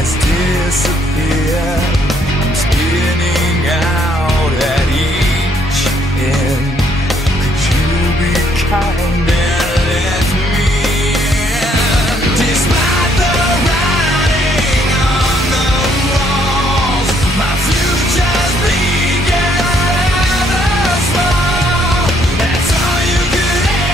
has disappeared.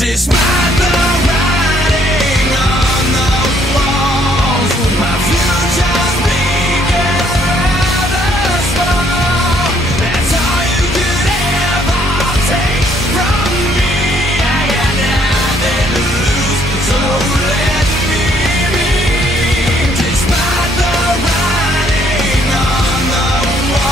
This my love.